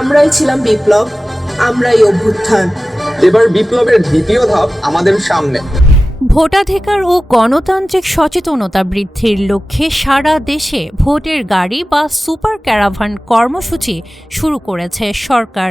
আমরাই ছিলাম বিপ্লব আমরাই অভ্যুত্থান। এবার বিপ্লবের দ্বিতীয় ধাপ আমাদের সামনে। ভোটাধিকার ও গণতান্ত্রিক সচেতনতা বৃদ্ধির লক্ষ্যে সারা দেশে ভোটের গাড়ি বা সুপার ক্যারাভান কর্মসূচি শুরু করেছে সরকার।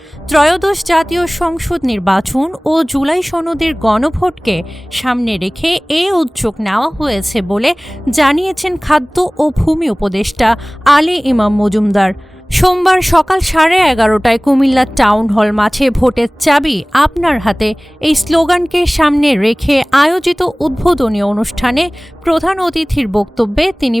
ত্রয়োদশ জাতীয় সংসদ নির্বাচন ও জুলাই সনদের গণভোটকে সামনে রেখে এ উদ্যোগ নেওয়া হয়েছে বলে জানিয়েছেন খাদ্য ও ভূমি উপদেষ্টা আলী ইমাম মজুমদার। সোমবার সকাল সাড়ে এগারোটায় কুমিল্লা টাউন হল মাঠে ভোটের চাবি আপনার হাতে। এই স্লোগানকে সামনে রেখে আয়োজিত উদ্বোধনী অনুষ্ঠানে প্রধান অতিথির বক্তব্যে তিনি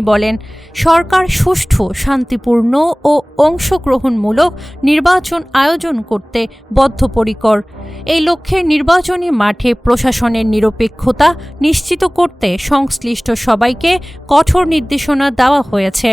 বলেন, সরকার সুষ্ঠু, শান্তিপূর্ণ ও অংশগ্রহণমূলক নির্বাচন আয়োজন করতে বদ্ধপরিকর। এই লক্ষ্যে নির্বাচনী মাঠে প্রশাসনের নিরপেক্ষতা নিশ্চিত করতে সংশ্লিষ্ট সবাইকে কঠোর নির্দেশনা দেওয়া হয়েছে।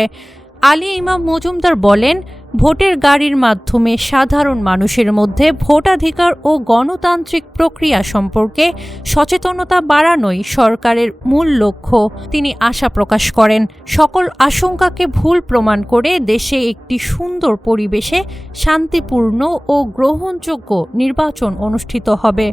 আলী ইমাম মজুমদার বলেন, ভোটের গাড়ির মাধ্যমে সাধারণ মানুষের মধ্যে ভোটাধিকার ও গণতান্ত্রিক প্রক্রিয়া সম্পর্কে সচেতনতা বাড়ানোই সরকারের মূল লক্ষ্য। তিনি আশা প্রকাশ করেন, সকল আশঙ্কাকে ভুল প্রমাণ করে দেশে একটি সুন্দর পরিবেশে শান্তিপূর্ণ ও গ্রহণযোগ্য নির্বাচন অনুষ্ঠিত হবে।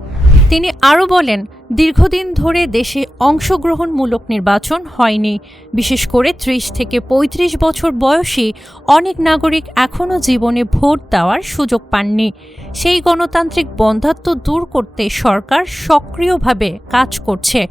তিনি আরও বলেন দীর্ঘদিন ধরে দেশে অংশগ্রহণমূলক নির্বাচন হয়নি। বিশেষ করে ত্রিশ থেকে ৩৫ বছর বয়সী অনেক নাগরিক এখনও জীবনে ভোট দেওয়ার সুযোগ পাননি। সেই গণতান্ত্রিক বন্ধাত্ব দূর করতে সরকার সক্রিয়ভাবে কাজ করছে।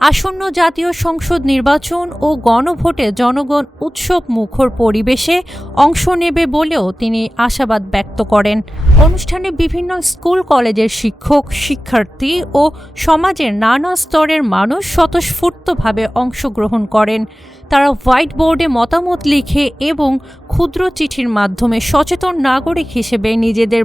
আসন্ন জাতীয় সংসদ নির্বাচন ও গণভোটে জনগণ উৎসব মুখর পরিবেশে অংশ নেবে বলেও তিনি আশাবাদ ব্যক্ত করেন। অনুষ্ঠানে বিভিন্ন স্কুল, কলেজের শিক্ষক, শিক্ষার্থী ও সমাজের নানা স্তরের মানুষ স্বতঃস্ফূর্তভাবে অংশগ্রহণ করেন। তারা হোয়াইট বোর্ডে মতামত লিখে এবং ক্ষুদ্র চিঠির মাধ্যমে সচেতন নাগরিক হিসেবে নিজেদের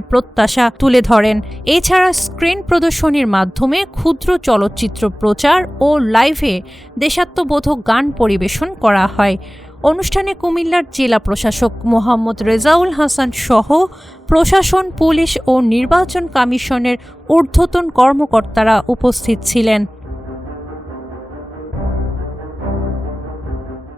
প্রত্যাশা তুলে ধরেন। এছাড়া স্ক্রিন প্রদর্শনীর মাধ্যমে ক্ষুদ্র চলচ্চিত্র প্রচার ও লাইভে দেশাত্মবোধক গান পরিবেশন করা হয়। অনুষ্ঠানে কুমিল্লার জেলা প্রশাসক মোহাম্মদ রেজাউল হাসান সহ প্রশাসন, পুলিশ ও নির্বাচন কমিশনের ঊর্ধ্বতন কর্মকর্তারা উপস্থিত ছিলেন।